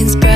jeans.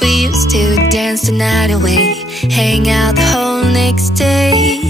We used to dance the night away Hang out the whole next day.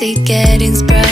sexy, getting sprung.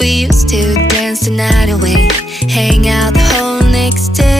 We used to dance the night away, hang out the whole next day.